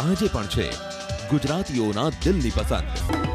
આજે પણ છે ગુજરાતીઓના દિલની પસંદ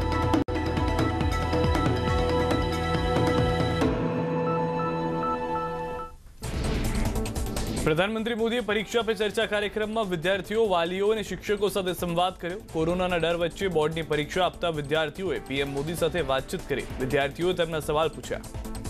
પ્રધાનમંત્રી મોદીએ પરીક્ષા પે ચર્ચા કાર્યક્રમમાં વિદ્યાર્થીઓ વાલીઓ અને શિક્ષકો સાથે સંવાદ કર્યો કોરોનાના ડર વચ્ચે બોર્ડની પરીક્ષા આપતા વિદ્યાર્થીઓએ પીએમ મોદી સાથે વાતચીત કરી વિદ્યાર્થીઓએ તેમના સવાલ પૂછ્યા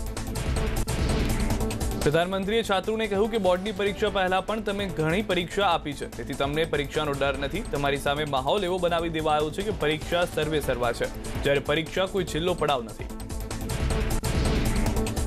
પ્રધાનમંત્રીએ છાત્રોને કહ્યું કે બોર્ડની પરીક્ષા પહેલા પણ તમે ઘણી પરીક્ષા આપી છે તેથી તમને પરીક્ષાનો ડર નથી તમારી સામે માહોલ એવો બનાવી દેવાયો છે કે પરીક્ષા સર્વે સર્વા છે જ્યારે પરીક્ષા કોઈ છેલ્લો પડાવ નથી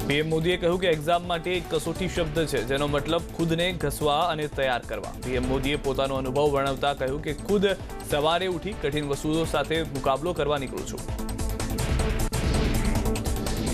પીએમ મોદીએ કહ્યું કે એક્ઝામ માટે એક કસોટી શબ્દ છે જેનો મતલબ ખુદને ઘસવા અને તૈયાર કરવા પીએમ મોદીએ પોતાનો અનુભવ વર્ણવતા કહ્યું કે ખુદ સવારે ઉઠી કઠિન વસ્તુઓ સાથે મુકાબલો કરવા નીકળું છું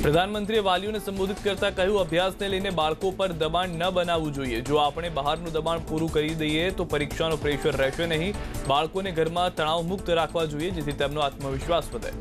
પ્રધાનમંત્રીએ વાલીઓને સંબોધિત કરતા કહ્યું અભ્યાસને લઈને બાળકો પર દબાણ ન બનાવવું જોઈએ જો આપણે બહારનું દબાણ પૂરું કરી દઈએ તો પરીક્ષાનો પ્રેશર રહેશે નહીં બાળકોને ઘરમાં તણાવ મુક્ત રાખવા જોઈએ જેથી તેમનો આત્મવિશ્વાસ વધે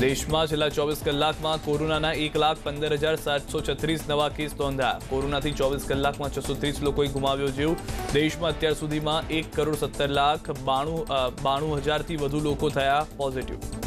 દેશમાં છેલ્લા ચોવીસ કલાકમાં કોરોનાના એક લાખ પંદર હજાર સાતસો છત્રીસ નવા કેસ નોંધાયા કોરોનાથી ચોવીસ કલાકમાં છસો ત્રીસ લોકોએ ગુમાવ્યો જીવ દેશમાં અત્યાર સુધીમાં એક કરોડ સત્તર લાખ બાણું બાણું હજારથી વધુ લોકો થયા પોઝિટિવ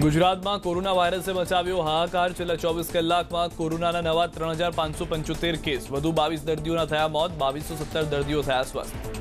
ગુજરાતમાં કોરોના વાયરસે મચાવ્યો હાહાકાર છેલ્લા ચોવીસ કલાકમાં કોરોનાના નવા ત્રણ હજાર પાંચસો પંચોતેર કેસ વધુ બાવીસ દર્દીઓના થયા મોત બાવીસો સત્તર દર્દીઓ થયા સ્વસ્થ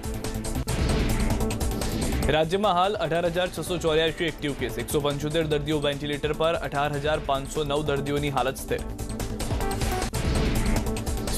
રાજ્યમાં હાલ અઢાર હજાર છસો ચોર્યાસી એક્ટિવ કેસ એકસો પંચોતેર દર્દીઓ વેન્ટિલેટર પર અઢાર હજાર પાંચસો નવ દર્દીઓની હાલત સ્થિર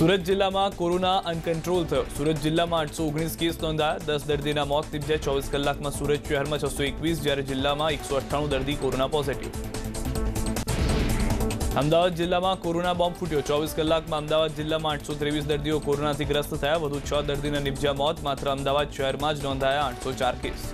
સુરત જિલ્લામાં કોરોના અનકંટ્રોલ થયો સુરત જિલ્લામાં આઠસો ઓગણીસ કેસ નોંધાયા દસ દર્દીના મોત નીપજ્યા ચોવીસ કલાકમાં સુરત શહેરમાં છસો એકવીસ જ્યારે જિલ્લામાં એકસો અઠ્ઠાણું દર્દી કોરોના પોઝિટિવ અમદાવાદ જિલ્લામાં કોરોના બોમ્બ ફૂટ્યો ચોવીસ કલાકમાં અમદાવાદ જિલ્લામાં આઠસો ત્રેવીસ દર્દીઓ કોરોનાથી ગ્રસ્ત થયા વધુ છ દર્દીના નિપજ્યા મોત માત્ર અમદાવાદ શહેરમાં જ નોંધાયા આઠસો ચાર કેસ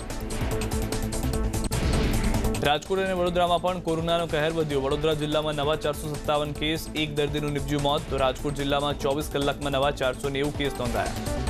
રાજકોટ અને વડોદરામાં પણ કોરોનાનો કહેર વધ્યો વડોદરા જિલ્લામાં નવા ચારસો સત્તાવન કેસ એક દર્દીનું નિપજ્યું મોત તો રાજકોટ જિલ્લામાં ચોવીસ કલાકમાં નવા ચારસો નેવું કેસ નોંધાયા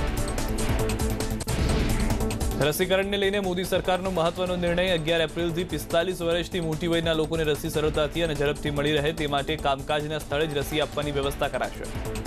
રસીકરણને લઈને મોદી સરકારનો મહત્વનો નિર્ણય અગિયાર એપ્રિલથી પિસ્તાલીસ વર્ષથી મોટી વયના લોકોને રસી સરળતાથી અને ઝડપથી મળી રહે તે માટે કામકાજના સ્થળે જ રસી આપવાની વ્યવસ્થા કરાશે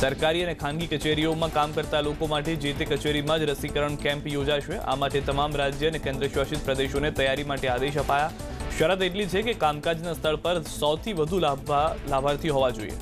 સરકારી અને ખાનગી કચેરીઓમાં કામ કરતા લોકો માટે જે તે કચેરીમાં જ રસીકરણ કેમ્પ યોજાશે આ માટે તમામ રાજ્ય અને કેન્દ્રશાસિત પ્રદેશોને તૈયારી માટે આદેશ અપાયા શરત એટલી છે કે કામકાજના સ્થળ પર સૌથી વધુ લાભાર્થી હોવા જોઈએ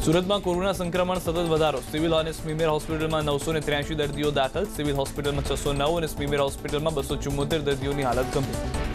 સુરતમાં કોરોના સંક્રમણ સતત વધારો સિવિલ અને સ્મીમેર હોસ્પિટલમાં નવસો ને ત્ર્યાસી દર્દીઓ દાખલ સિવિલ હોસ્પિટલમાં છસો નવ અને સ્મીમેર હોસ્પિટલમાં બસો ચુમ્મોતેર દર્દીઓની હાલત ગંભીર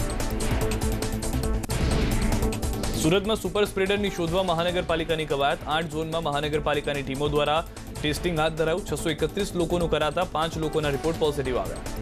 સુરતમાં સુપર સ્પ્રેડરની શોધવા મહાનગરપાલિકાની કવાયત આઠ ઝોનમાં મહાનગરપાલિકાની ટીમો દ્વારા ટેસ્ટિંગ હાથ ધરાયું છસો એકત્રીસ લોકોનું કરાતા પાંચ લોકોના રિપોર્ટ પોઝિટિવ આવ્યા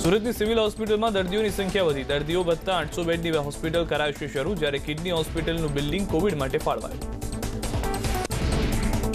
સુરતની સિવિલ હોસ્પિટલમાં દર્દીઓની સંખ્યા વધી દર્દીઓ વધતા આઠસો બેડની હોસ્પિટલ કરાશે શરૂ જ્યારે કિડની હોસ્પિટલનું બિલ્ડિંગ કોવિડ માટે ફાળવાયું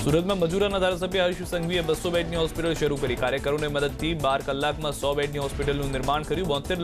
સુરતમાં મજૂરાના ધારાસભ્ય હર્ષ સંઘવીએ બસો બેડની હોસ્પિટલ શરૂ કરી. કાર્યકરોને મદદથી બાર કલાકમાં સો બેડની હોસ્પિટલનું નિર્માણ કર્યું. બોતેર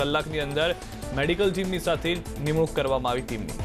કલાકની અંદર મેડિકલ ટીમની સાથે નિમણૂક કરવામાં આવી ટીમની.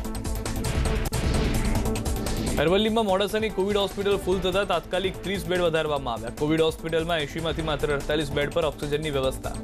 અરવલ્લીમાં મોડાસાની કોવિડ હોસ્પિટલ ફૂલ થતા તાત્કાલિક ત્રીસ બેડ વધારવામાં આવ્યા. કોવિડ હોસ્પિટલમાં એસીમાંથી માત્ર અડતાલીસ બેડ પર ઓક્સિજનની વ્યવસ્થા.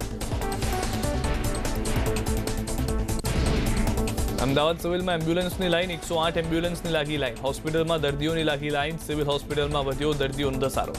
અમદાવાદ સિવિલમાં એમ્બ્યુલન્સની લાઇન, એકસો આઠ એમ્બ્યુલન્સની લાગી લાઇન. હોસ્પિટલમાં દર્દીઓની લાગી લાઇન, સિવિલ હોસ્પિટલમાં વધ્યો દર્દીઓનો ધસારો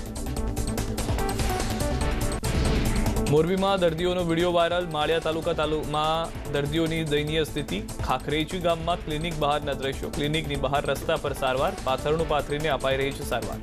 મોરબીમાં દર્દીઓનો વીડિયો વાયરલ. માળિયા તાલુકા તાલુકામાં દર્દીઓની દયનીય સ્થિતિ ખાખરેચી ગામમાં ક્લિનિક બહારના દ્રશ્યો. ક્લિનિકની બહાર રસ્તા પર સારવાર, પાથરણું પાથરીને અપાઈ રહી છે સારવાર.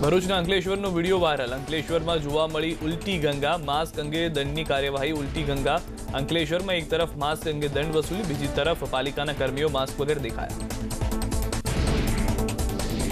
ભરૂચના અંકલેશ્વરનો વીડિયો વાયરલ. અંકલેશ્વરમાં જોવા મળી ઉલટી ગંગા. માસ્ક અંગે દંડની કાર્યવાહી. ઉલટી ગંગા અંકલેશ્વરમાં એક તરફ માસ્ક અંગે દંડ વસૂલી બીજી તરફ પાલિકાના કર્મીઓ માસ્ક વગર દેખાયા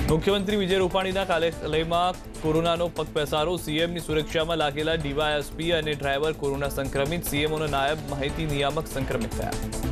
મુખ્યમંત્રી વિજય રૂપાણીના કાર્યાલયમાં કોરોનાનો પગપેસારો સીએમની સુરક્ષામાં લાગેલા ડીવાયએસપી અને ડ્રાઈવર કોરોના સંક્રમિત સીએમઓના નાયબ માહિતી નિયામક સંક્રમિત થયા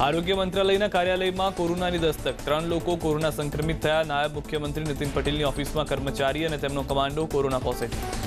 આરોગ્ય મંત્રાલયના કાર્યાલયમાં કોરોનાની દસ્તક ત્રણ લોકો કોરોના સંક્રમિત થયા નાયબ મુખ્યમંત્રી નીતિન પટેલની ઓફિસમાં કર્મચારી અને તેમનો કમાન્ડો કોરોના પોઝિટિવ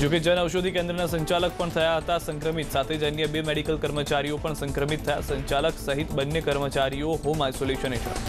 જોકે જન ઔષધિ કેન્દ્રના સંચાલક પણ થયા હતા સંક્રમિત. સાથે જ અન્ય બે મેડિકલ કર્મચારીઓ પણ સંક્રમિત થયા. સંચાલક સહિત બંને કર્મચારીઓ હોમ આઇસોલેશન હેઠળ.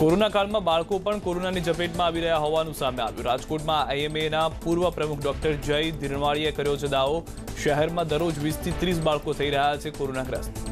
કોરોના કાળમાં બાળકો પણ કોરોનાની ઝપેટમાં આવી રહ્યા હોવાનું સામે આવ્યું. રાજકોટમાં આઈએમએના પૂર્વ પ્રમુખ ડોક્ટર જય ધીરવાણીએ કર્યો છે દાવો. શહેરમાં દરરોજ વીસથી ત્રીસ બાળકો થઈ રહ્યા છે કોરોનાગ્રસ્ત.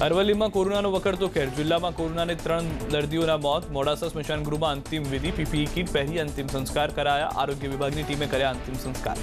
અરવલ્લીમાં કોરોનાનો વકરતો ખેર જિલ્લામાં કોરોનાને ત્રણ દર્દીઓના મોત મોડાસા સ્મશાન ગૃહમાં અંતિમ વિધિ પીપીઈ કીટ પહેરી અંતિમ સંસ્કાર કરાયા આરોગ્ય વિભાગની ટીમે કર્યા અંતિમ સંસ્કાર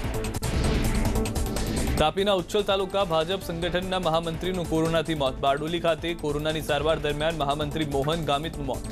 તાપીના ઉચ્છલ તાલુકા ભાજપ સંગઠનના મહામંત્રીનું કોરોનાથી મોત બારડોલી ખાતે કોરોનાની સારવાર દરમિયાન મહામંત્રી મોહન ગામિતનું મોત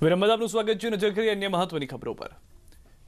વિરમદ આપનું સ્વાગત છે નજર કરીએ અન્ય મહત્વની ખબરો પર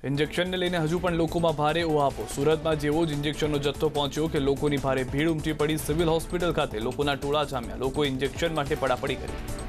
ઇન્જેક્શનને લઈને હજુ પણ લોકોમાં ભારે ઉહાપો સુરતમાં જેવો જ ઇન્જેક્શનનો જથ્થો પહોંચ્યો કે લોકોની ભારે ભીડ ઉમટી પડી સિવિલ હોસ્પિટલ ખાતે લોકોના ટોળા જામ્યા લોકો ઇન્જેક્શન માટે પડાપડી કરી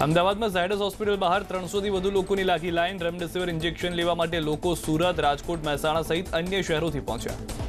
અમદાવાદમાં ઝાયડસ હોસ્પિટલ બહાર ત્રણસોથી વધુ લોકોની લાગી લાઈન રેમડેસિવિર ઇન્જેક્શન લેવા માટે લોકો સુરત રાજકોટ મહેસાણા સહિત અન્ય શહેરોથી પહોંચ્યા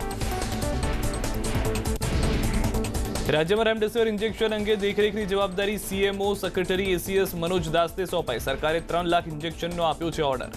રાજ્યમાં રેમડેસિવિર ઇન્જેક્શન અંગે દેખરેખની જવાબદારી સીએમઓ સેક્રેટરી એસીએસ મનોજ દાસને સોંપાઈ સરકારે ત્રણ લાખ ઇન્જેક્શનનો આપ્યો છે ઓર્ડર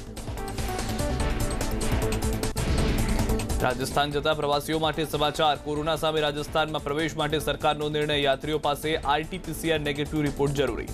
રાજસ્થાન જતા પ્રવાસીઓ માટે સમાચાર કોરોના સામે રાજસ્થાનમાં પ્રવેશ માટે સરકારનો નિર્ણય યાત્રીઓ પાસે આરટીપીસીઆર નેગેટિવ રિપોર્ટ જરૂરી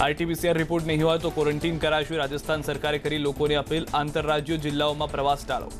આરટીપીસીઆર રિપોર્ટ નહીં હોય તો ક્વોરન્ટીન કરાશે રાજસ્થાન સરકારે કરી લોકોને અપીલ આંતરરાજ્ય જિલ્લાઓમાં પ્રવાસ ટાળો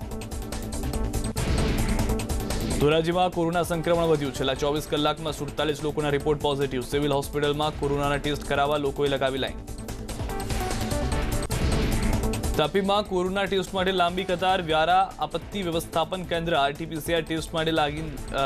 ધોરાજીમાં કોરોના સંક્રમણ વધ્યું છેલ્લા ચોવીસ કલાકમાં સુડતાલીસ લોકોના રિપોર્ટ પોઝિટિવ સિવિલ હોસ્પિટલમાં કોરોનાના ટેસ્ટ કરાવવા લોકોએ લગાવી લાઈન તાપીમાં કોરોના ટેસ્ટ માટે લાંબી કતાર વ્યારા આપત્તિ વ્યવસ્થાપન કેન્દ્ર આરટીપીસીઆર ટેસ્ટ માટે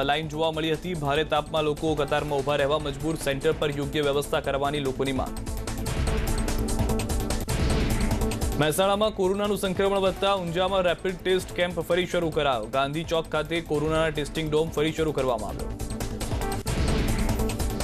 લાઈન જોવા મળી હતી ભારે તાપમાં લોકો કતારમાં ઉભા રહેવા મજબૂર સેન્ટર પર યોગ્ય વ્યવસ્થા કરવાની લોકોની માંગ મહેસાણામાં કોરોનાનું સંક્રમણ વધતા ઊંઝામાં રેપિડ ટેસ્ટ કેમ્પ ફરી શરૂ કરાયો ગાંધી ચોક ખાતે કોરોનાના ટેસ્ટિંગ ડોમ ફરી શરૂ કરવામાં આવ્યો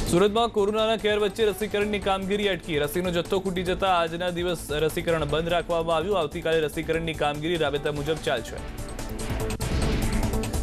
સુરતમાં કોરોનાના કેર વચ્ચે રસીકરણની કામગીરી અટકી રસીનો જથ્થો ખૂટી જતા આજના દિવસ રસીકરણ બંધ રાખવામાં આવ્યું આવતીકાલે રસીકરણની કામગીરી રાબેતા મુજબ ચાલશે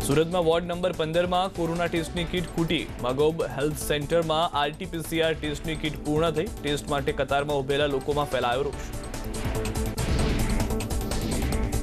સુરતમાં વોર્ડ નંબર પંદરમાં કોરોના ટેસ્ટની કીટ ખૂટી મગોબ હેલ્થ સેન્ટરમાં આરટીપીસીઆર ટેસ્ટની કીટ પૂર્ણ થઈ ટેસ્ટ માટે કતારમાં ઉભેલા લોકોમાં ફેલાયો રોષ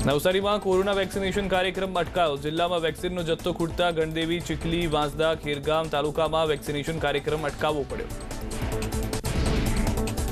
નવસારીમાં કોરોના વેક્સિનેશન કાર્યક્રમ અટકાયો જિલ્લામાં વેક્સિનનો જથ્થો ખૂટતા ગણદેવી ચીખલી વાંસદા ખેરગામ તાલુકામાં વેક્સિનેશન કાર્યક્રમ અટકાવવો પડ્યો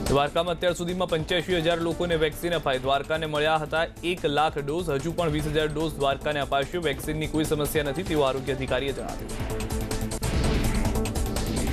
દ્વારકામાં અત્યાર સુધીમાં પંચ્યાસી હજાર લોકોને વેક્સિન અપાઈ દ્વારકાને મળ્યા હતા એક લાખ ડોઝ હજુ પણ વીસ હજાર ડોઝ દ્વારકાને અપાશે વેક્સિનની કોઈ સમસ્યા નથી તેવું આરોગ્ય અધિકારીએ જણાવ્યું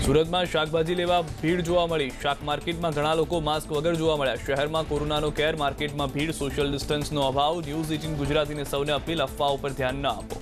સુરતમાં શાકભાજી લેવા ભીડ જોવા મળી શાક માર્કેટમાં ઘણા લોકો માસ્ક વગર જોવા મળ્યા શહેરમાં કોરોનાનો કેર માર્કેટમાં ભીડ સોશિયલ ડિસ્ટન્સનો અભાવ ન્યૂઝ એટીન ગુજરાતીને સૌને અપીલ અફવાઓ પર ધ્યાન ન આપો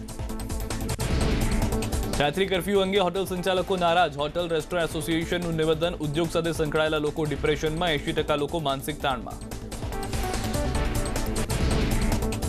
રાત્રિ કરફ્યુ અંગે હોટલ સંચાલકો નારાજ હોટલ રેસ્ટોરન્ટ એસોસિએશનનું નિવેદન ઉદ્યોગ સાથે સંકળાયેલા લોકો ડિપ્રેશનમાં એસી ટકા લોકો માનસિક તાણમાં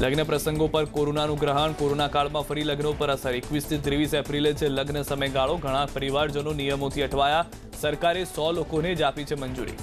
લગ્ન પ્રસંગો પર કોરોનાનું ગ્રહણ કોરોના કાળમાં ફરી લગ્નો પર અસર એકવીસ થી ત્રેવીસ એપ્રિલે છે લગ્ન સમયગાળો ઘણા પરિવારજનો નિયમોથી અટવાયા સરકારે સો લોકોને જ આપી છે મંજૂરી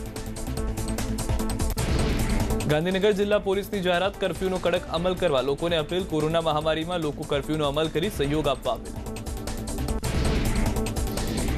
ગાંધીનગર જિલ્લા પોલીસની જાહેરાત કર્ફ્યુનો કડક અમલ કરવા લોકોને અપીલ કોરોના મહામારીમાં લોકો કર્ફ્યુનો અમલ કરી સહયોગ આપવા અપીલ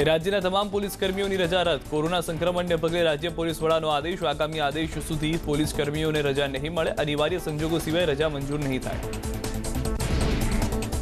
રાજ્યના તમામ પોલીસ કર્મીઓની રજા રદ કોરોના સંક્રમણને પગલે રાજ્ય પોલીસ વડાનો આદેશ આગામી આદેશ સુધી પોલીસ કર્મીઓને રજા નહીં મળે અનિવાર્ય સંજોગો સિવાય રજા મંજૂર નહીં થાય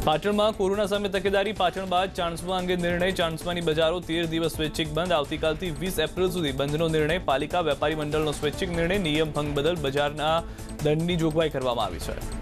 પાટણમાં કોરોના સામે તકેદારી પાટણ બાદ ચાણસ્મા અંગે નિર્ણય ચાણસ્માની બજારો તેર દિવસ સ્વૈચ્છિક બંધ આવતીકાલથી વીસ એપ્રિલ સુધી બંધનો નિર્ણય પાલિકા વેપારી મંડળનો સ્વૈચ્છિક નિર્ણય નિયમ ભંગ બદલ બજારના દંડની જોગવાઈ કરવામાં આવી છે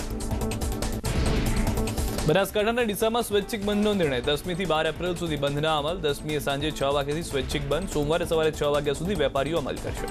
બનાસકાંઠાના ડીસામાં સ્વૈચ્છિક બંધનો નિર્ણય દસમીથી બાર એપ્રિલ સુધી બંધના અમલ દસમીએ સાંજે છ વાગ્યાથી સ્વૈચ્છિક બંધ સોમવારે સવારે છ વાગ્યા સુધી વેપારીઓ અમલ કરશે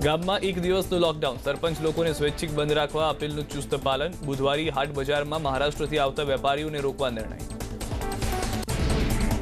ગામમાં એક દિવસનું લોકડાઉન સરપંચ લોકોને સ્વૈચ્છિક બંધ રાખવા અપીલનું ચુસ્ત પાલન બુધવારી હાટ બજારમાં મહારાષ્ટ્રથી આવતા વેપારીઓને રોકવા નિર્ણય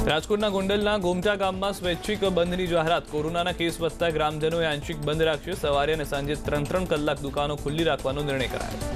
રાજકોટના ગોંડલના ગોમટા ગામમાં સ્વૈચ્છિક બંધની જાહેરાત કોરોનાના કેસ વધતા ગ્રામજનોએ આંશિક બંધ રાખશે સવારે અને સાંજે ત્રણ ત્રણ કલાક દુકાનો ખુલ્લી રાખવાનો નિર્ણય કરાયો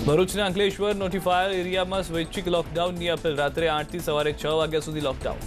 ભરૂચના અંકલેશ્વર નોટિફાયર એરિયામાં સ્વૈચ્છિક લોકડાઉનની અપીલ રાત્રે આઠથી સવારે છ વાગ્યા સુધી લોકડાઉન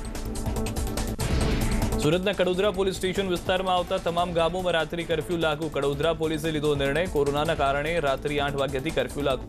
સુરતના કડોદરા પોલીસ સ્ટેશન વિસ્તારમાં આવતા તમામ ગામોમાં રાત્રિ કર્ફ્યુ લાગુ કડોદરા પોલીસે લીધો નિર્ણય કોરોનાના કારણે રાત્રિ આઠ વાગ્યાથી કર્ફ્યુ લાગુ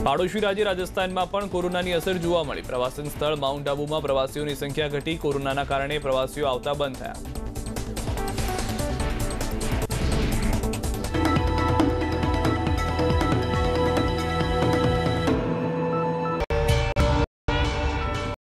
પાડોશી રાજ્ય રાજસ્થાનમાં પણ કોરોનાની અસર જોવા મળી પ્રવાસન સ્થળ માઉન્ટ આબુમાં પ્રવાસીઓની સંખ્યા ઘટી કોરોનાના કારણે પ્રવાસીઓ આવતા બંધ થયા